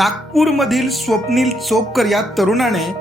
नागपूरमधील स्वप्नील चोपकर या तरुणाने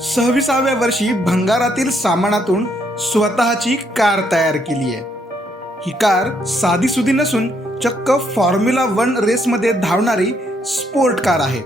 सव्वीसाव्या वर्षी भंगारातील सामानातून स्वतःची कार तयार केली आहे. ही कार साधीसुधी नसून चक्क फॉर्म्युला वन रेसमध्ये धावणारी स्पोर्ट कार आहे.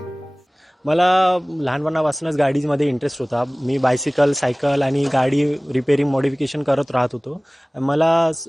मला लहानपणापासूनच गाडीमध्ये इंटरेस्ट होता. मी बायसिकल सायकल आणि गाडी रिपेरिंग मॉडिफिकेशन करत राहत होतो. मला स-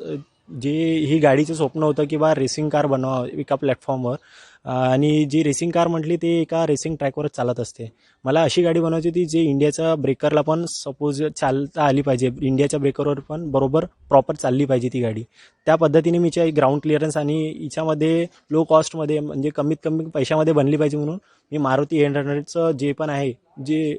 जे ही गाडीचं स्वप्न होतं की बा रेसिंग कार बनवा एका प्लॅटफॉर्मवर आणि जी रेसिंग कार म्हटली ती एका रेसिंग ट्रॅकवरच चालत असते. मला अशी गाडी बनवायची होती जी इंडियाच्या ब्रेकरला पण सपोज चालता आली पाहिजे. इंडियाच्या ब्रेकरवर पण बरोबर प्रॉपर चालली पाहिजे ती गाडी. त्या पद्धतीने मी ग्राउंड क्लिअरन्स आणि हिच्यामध्ये लो कॉस्टमध्ये म्हणजे कमीत कमी पैशामध्ये बनली पाहिजे म्हणून मी मारुती एट हंड्रेडचं जे पण आहे जे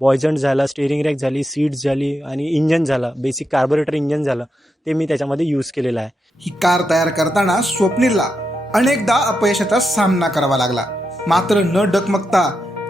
बॉयझंट झालं स्टेअरिंग रॅक झाली सीट्स झाली आणि इंजन झालं बेसिक कार्बोरेटर इंजन झालं ते मी त्याच्यामध्ये यूज केलेलं आहे. ही कार तयार करताना स्वप्नीलला अनेकदा अपयशाचा सामना करावा लागला. मात्र न डगमगता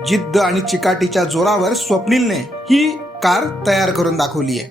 जिद्द आणि चिकाटीच्या जोरावर स्वप्नीलने ही कार तयार करून दाखवली आहे.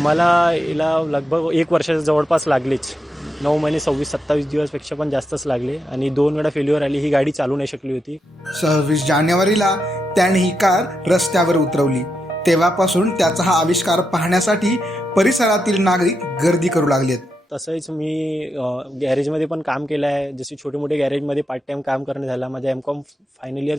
मला हिला लगभग एक वर्षाच्या जवळपास लागलीच. नऊ महिने सव्वीस सत्तावीस दिवसपेक्षा पण जास्तच लागले आणि दोन वेळा फेल्युअर आली ही गाडी चालू नाही शकली होती. सव्वीस जानेवारीला त्याने ही कार रस्त्यावर उतरवली. तेव्हापासून त्याचा हा आविष्कार पाहण्यासाठी परिसरातील नागरिक गर्दी करू लागलेत. तसंच मी गॅरेजमध्ये पण काम केलं आहे. जसे छोटे मोठे गॅरेजमध्ये पार्ट टाईम काम करणं झालं. माझं एम कॉम फायनल इयर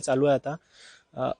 चालू आहे आता.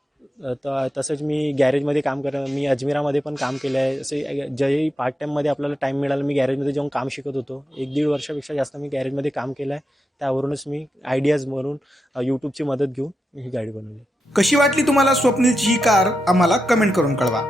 तर तसंच मी गॅरेजमध्ये काम कर मी अजमेरामध्ये पण काम केलं आहे. असे ज्याही पार्ट टाईममध्ये आपल्याला टाईम मिळाला मी गॅरेजमध्ये जाऊन काम शिकत होतो. एक दीड वर्षापेक्षा जास्त मी गॅरेजमध्ये काम केलं आहे. त्यावरूनच मी आयडियाज म्हणून यूट्यूबची मदत घेऊन ही गाडी बनवली. कशी वाटली तुम्हाला स्वप्नीलची ही कार? आम्हाला कमेंट करून कळवा.